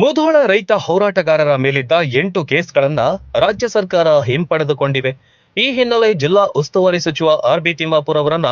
ಮುಧೋಳ ರೈತ ಹೋರಾಟಗಾರರ ಮೇಲಿದ್ದ ಎಂಟು ಕೇಸ್ಗಳನ್ನ ರಾಜ್ಯ ಸರ್ಕಾರ ಹಿಂಪಡೆದುಕೊಂಡಿವೆ. ಈ ಹಿನ್ನೆಲೆ ಜಿಲ್ಲಾ ಉಸ್ತುವಾರಿ ಸಚಿವ ಆರ್ ಬಿ ತಿಮ್ಮಾಪುರ್ ಅವರನ್ನ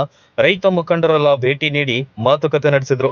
ರೈತ ಮುಖಂಡರೆಲ್ಲ ಭೇಟಿ ನೀಡಿ ಮಾತುಕತೆ ನಡೆಸಿದ್ರು.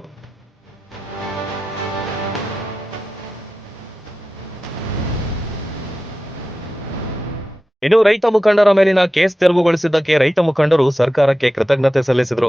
ಇನ್ನು ರೈತ ಮುಖಂಡರ ಮೇಲಿನ ಕೇಸ್ ತೆರವುಗೊಳಿಸಿದ್ದಕ್ಕೆ ರೈತ ಮುಖಂಡರು ಸರ್ಕಾರಕ್ಕೆ ಕೃತಜ್ಞತೆ ಸಲ್ಲಿಸಿದ್ರು.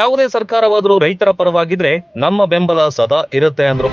ಯಾವುದೇ ಸರ್ಕಾರವಾದರೂ ರೈತರ ಪರವಾಗಿದ್ರೆ ನಮ್ಮ ಬೆಂಬಲ ಸದಾ ಇರುತ್ತೆ ಅಂದ್ರು.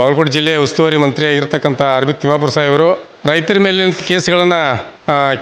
ಬಾಗಲಕೋಟೆ ಜಿಲ್ಲೆಯ ಉಸ್ತುವಾರಿ ಮಂತ್ರಿ ಆಗಿರ್ತಕ್ಕಂಥ ಅರವಿಂದ್ ತಿಮ್ಮಾಪುರ ಸಾಹೇಬರು ರೈತರ ಮೇಲಿನ ಕೇಸ್ಗಳನ್ನು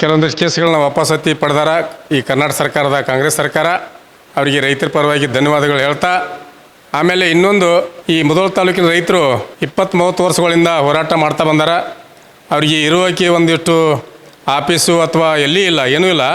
ಕೆಲವೊಂದಷ್ಟು ಕೇಸ್ಗಳನ್ನ ವಾಪಸ್ ಹತ್ತಿ ಪಡೆದಾರ. ಈ ಕರ್ನಾಟಕ ಸರ್ಕಾರದ ಕಾಂಗ್ರೆಸ್ ಸರ್ಕಾರ, ಅವರಿಗೆ ರೈತರ ಪರವಾಗಿ ಧನ್ಯವಾದಗಳು ಹೇಳ್ತಾ, ಆಮೇಲೆ ಇನ್ನೊಂದು, ಈ ಮುದೋಳ ತಾಲೂಕಿನ ರೈತರು ಇಪ್ಪತ್ತು ಮೂವತ್ತು ವರ್ಷಗಳಿಂದ ಹೋರಾಟ ಮಾಡ್ತಾ ಬಂದಾರ. ಅವರಿಗೆ ಇರುವಕ್ಕೆ ಒಂದಿಷ್ಟು ಆಫೀಸು ಅಥವಾ ಎಲ್ಲಿ ಇಲ್ಲ, ಏನೂ ಇಲ್ಲ.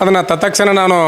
ಅದನ್ನು ತತ್ಕ್ಷಣ ನಾನು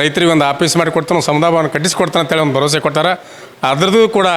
ರೈತರಿಗೆ ಒಂದು ಆಫೀಸ್ ಮಾಡಿ ಕೊಡ್ತಾನೆ ಒಂದು ಸಮುದಾಯವನ್ನು ಕಟ್ಟಿಸ್ಕೊಡ್ತಾನೆ ಅಂತೇಳಿ ಒಂದು ಭರವಸೆ ಕೊಟ್ಟಾರ ಅದ್ರದ್ದು ಕೂಡ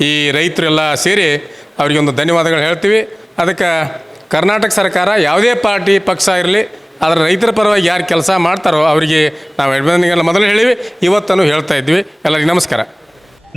ಈ ರೈತರೆಲ್ಲ ಸೇರಿ ಅವರಿಗೆ ಒಂದು ಧನ್ಯವಾದಗಳು ಹೇಳ್ತೀವಿ. ಅದಕ್ಕೆ ಕರ್ನಾಟಕ ಸರ್ಕಾರ ಯಾವುದೇ ಪಾರ್ಟಿ ಪಕ್ಷ ಇರಲಿ, ಅದರ ರೈತರ ಪರವಾಗಿ ಯಾರು ಕೆಲಸ ಮಾಡ್ತಾರೋ ಅವರಿಗೆ ನಾವು ಅಭಿನಂದನೆಗಳನ್ನ ಮೊದಲು ಹೇಳಿವಿ, ಇವತ್ತನ್ನು ಹೇಳ್ತಾ ಇದ್ವಿ. ಎಲ್ಲರಿಗೂ ನಮಸ್ಕಾರ.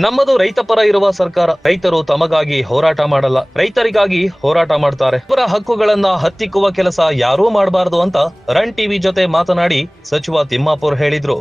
ನಮ್ಮದು ರೈತ ಪರ ಇರುವ ಸರ್ಕಾರ, ರೈತರು ತಮಗಾಗಿ ಹೋರಾಟ ಮಾಡಲ್ಲ, ರೈತರಿಗಾಗಿ ಹೋರಾಟ ಮಾಡ್ತಾರೆ. ಅವರ ಹಕ್ಕುಗಳನ್ನ ಹತ್ತಿಕ್ಕುವ ಕೆಲಸ ಯಾರೂ ಮಾಡಬಾರದು ಅಂತ ರನ್ ಟಿವಿ ಜೊತೆ ಮಾತನಾಡಿ ಸಚಿವ ತಿಮ್ಮಾಪುರ್ ಹೇಳಿದ್ರು.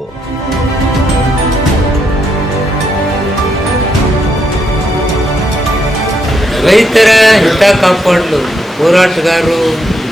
ರೈತರ ಹಿತ ಕಾಪಾಡಲು. ಹೋರಾಟಗಾರರು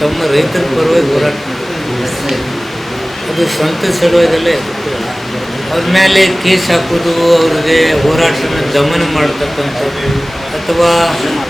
ತಮ್ಮ ರೈತರ ಪರವಾಗಿ ಹೋರಾಟ ಅದು ಸ್ವಂತ ಸಲುವಾಗಲ್ಲೇ ಅವ್ರ ಮೇಲೆ ಕೇಸ್ ಹಾಕೋದು, ಅವ್ರಿಗೆ ಹೋರಾಟನ ದಮನ ಮಾಡ್ತಕ್ಕಂಥದ್ದು ಅಥವಾ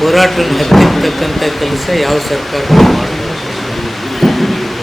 ಹೋರಾಟನ ಹತ್ತಿರ್ತಕ್ಕಂಥ ಕೆಲಸ ಯಾವ ಸರ್ಕಾರ ಮಾಡ್ತಾರೆ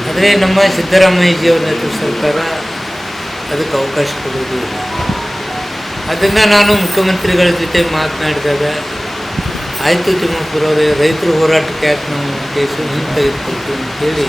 ಆದರೆ ನಮ್ಮ ಸಿದ್ದರಾಮಯ್ಯಜಿಯವ್ರ ನೇತೃತ್ವ ಸರ್ಕಾರ ಅದಕ್ಕೆ ಅವಕಾಶ ಕೊಡೋದು ಅದನ್ನು ನಾನು ಮುಖ್ಯಮಂತ್ರಿಗಳ ಜೊತೆ ಮಾತನಾಡಿದಾಗ ಆಯಿತು ತಿಮ್ಮಪ್ಪುರ ಅವರೇ, ರೈತರ ಹೋರಾಟಕ್ಕೆ ಯಾಕೆ ನಾವು ಕೇಸು ತೆಗೆದುಕೊಳ್ತೀವಿ ಅಂತೇಳಿ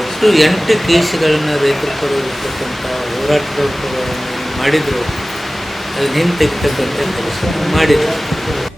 ಒಟ್ಟು ಎಂಟು ಕೇಸುಗಳನ್ನು ರೈತರ ಪರ ಇರ್ತಕ್ಕಂಥ ಹೋರಾಟಗಳ ಮಾಡಿದರು. ಅದನ್ನ ಮಾಡಿದರು.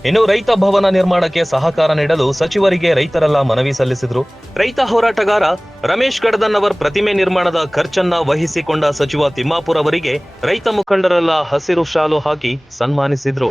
ಇನ್ನು ರೈತ ಭವನ ನಿರ್ಮಾಣಕ್ಕೆ ಸಹಕಾರ ನೀಡಲು ಸಚಿವರಿಗೆ ರೈತರೆಲ್ಲ ಮನವಿ ಸಲ್ಲಿಸಿದ್ರು. ರೈತ ಹೋರಾಟಗಾರ ರಮೇಶ್ ಗಡದನ್ ಅವರ ಪ್ರತಿಮೆ ನಿರ್ಮಾಣದ ಖರ್ಚನ್ನ ವಹಿಸಿಕೊಂಡ ಸಚಿವ ತಿಮ್ಮಾಪುರ ಅವರಿಗೆ ರೈತ ಮುಖಂಡರೆಲ್ಲ ಹಸಿರು ಶಾಲು ಹಾಕಿ ಸನ್ಮಾನಿಸಿದ್ರು.